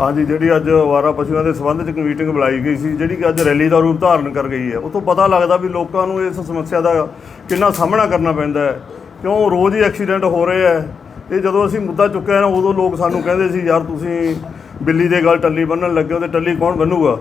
ਹਾਂਜੀ, ਜਿਹੜੀ ਅੱਜ ਅਵਾਰਾ ਪਸ਼ੂਆਂ ਦੇ ਸੰਬੰਧ 'ਚ ਇੱਕ ਮੀਟਿੰਗ ਬੁਲਾਈ ਗਈ ਸੀ, ਜਿਹੜੀ ਕਿ ਅੱਜ ਰੈਲੀ ਦਾ ਰੂਪ ਧਾਰਨ ਕਰ ਗਈ ਹੈ। ਉਹ ਤੋਂ ਪਤਾ ਲੱਗਦਾ ਵੀ ਲੋਕਾਂ ਨੂੰ ਇਸ ਸਮੱਸਿਆ ਦਾ ਕਿੰਨਾ ਸਾਹਮਣਾ ਕਰਨਾ ਪੈਂਦਾ ਹੈ। ਕਿਉਂ ਰੋਜ਼ ਹੀ ਐਕਸੀਡੈਂਟ ਹੋ ਰਹੇ ਹੈ। ਇਹ ਜਦੋਂ ਅਸੀਂ ਮੁੱਦਾ ਚੁੱਕਿਆ ਨਾ, ਉਦੋਂ ਲੋਕ ਸਾਨੂੰ ਕਹਿੰਦੇ ਸੀ, ਯਾਰ, ਤੁਸੀਂ ਬਿੱਲੀ ਦੇ ਗੱਲ ਟੱਲੀ ਬੰਨਣ ਲੱਗੇ ਹੋ, ਤੇ ਟੱਲੀ ਕੌਣ ਬੰਨੂਗਾ?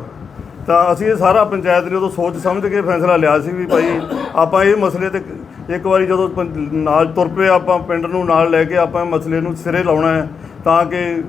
ਤਾਂ ਅਸੀਂ ਇਹ ਸਾਰਾ ਪੰਚਾਇਤ ਨੇ ਉਦੋਂ ਸੋਚ ਸਮਝ ਕੇ ਫੈਸਲਾ ਲਿਆ ਸੀ ਵੀ ਭਾਈ, ਆਪਾਂ ਇਹ ਮਸਲੇ ਤੇ ਇੱਕ ਵਾਰੀ ਜਦੋਂ ਪੰ- ਨਾਲ ਤੁਰ ਪਏ, ਆਪਾਂ ਪਿੰਡ ਨੂੰ ਨਾਲ ਲੈ ਕੇ ਆਪਾਂ ਮਸਲੇ ਨੂੰ ਸਿਰੇ ਲਾਉਣਾ ਹੈ, ਤਾਂ ਕਿ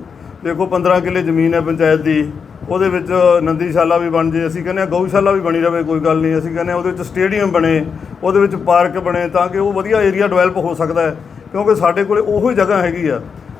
ਦੇਖੋ 15 ਕਿੱਲੇ ਜ਼ਮੀਨ ਹੈ ਪੰਚਾਇਤ ਦੀ, ਉਹਦੇ ਵਿੱਚ ਨੰਦੀਸ਼ਾਲਾ ਵੀ ਬਣ ਜੇ, ਅਸੀਂ ਕਹਿੰਦੇ ਹਾਂ ਗਊਸ਼ਾਲਾ ਵੀ ਬਣੀ ਰਵੇ, ਕੋਈ ਗੱਲ ਨਹੀਂ, ਅਸੀਂ ਕਹਿੰਦੇ ਹਾਂ ਉਹਦੇ ਵਿੱਚ ਸਟੇਡੀਅਮ ਬਣੇ, ਉਹਦੇ ਵਿੱਚ ਪਾਰਕ ਬਣੇ ਤਾਂ ਕਿ ਉਹ ਵਧੀਆ ਏਰੀਆ ਡਿਵੈਲਪ ਹੋ ਸਕਦਾ ਹੈ, ਕਿਉਂਕਿ ਸਾਡੇ ਕੋਲੇ ਉਹੋ ਹੀ ਜਗ੍ਹਾ ਹੈਗੀ ਆ।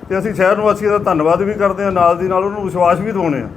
ਤੇ ਅਸੀਂ ਸ਼ਹਿਰ ਨਿਵਾਸੀਆਂ ਦਾ ਧੰਨਵਾਦ ਵੀ ਕਰਦੇ ਹਾਂ, ਨਾਲ ਦੀ ਨਾਲ ਉਹਨੂੰ ਵਿਸ਼ਵਾਸ ਵੀ ਦਿਵਾਉਂਦੇ ਆ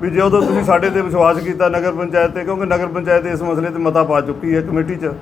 ਵੀ ਜੇ ਉਦੋਂ ਤੁਸੀਂ ਸਾਡੇ ਤੇ ਵਿਸ਼ਵਾਸ ਕੀਤਾ ਨਗਰ ਪੰਚਾਇਤ ਤੇ, ਕਿਉਂਕਿ ਨਗਰ ਪੰਚਾਇਤ ਇਸ ਮਸਲੇ ਤੇ ਮਤਾ ਪਾ ਚੁੱਕੀ ਹੈ ਕਮੇਟੀ 'ਚ,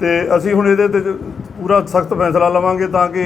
ਤੇ ਅਸੀਂ ਹੁਣ ਇਹਦੇ ਤੇ ਪੂਰਾ ਸਖਤ ਫੈਸਲਾ ਲਵਾਂਗੇ ਤਾਂ ਕਿ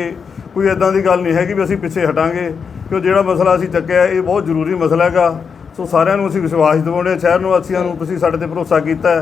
ਕੋਈ ਇਦਾਂ ਦੀ ਗੱਲ ਨਹੀਂ ਹੈਗੀ ਵੀ ਅਸੀਂ ਪਿੱਛੇ ਹਟਾਂਗੇ, ਕਿਉਂ ਜਿਹੜਾ ਮਸਲਾ ਅਸੀਂ ਚੱਕਿਆ, ਇਹ ਬਹੁਤ ਜ਼ਰੂਰੀ ਮਸਲਾ ਹੈਗਾ। ਸੋ ਸਾਰਿਆਂ ਨੂੰ ਅਸੀਂ ਵਿਸ਼ਵਾਸ ਦਿਵਾਉਂਦੇ ਹਾਂ, ਸ਼ਹਿਰ ਨਿਵਾਸੀਆਂ ਨੂੰ ਤੁਸੀਂ ਸਾਡੇ ਤੇ ਭਰੋਸਾ ਕੀਤਾ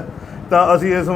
ਤਾਂ ਅਸੀਂ ਇਸ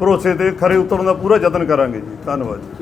ਭਰੋਸੇ ਤੇ ਖਰੇ ਉਤਰਨ ਦਾ ਪੂਰਾ ਯਤਨ ਕਰਾਂਗੇ ਜੀ। ਧੰਨਵਾਦ ਜੀ।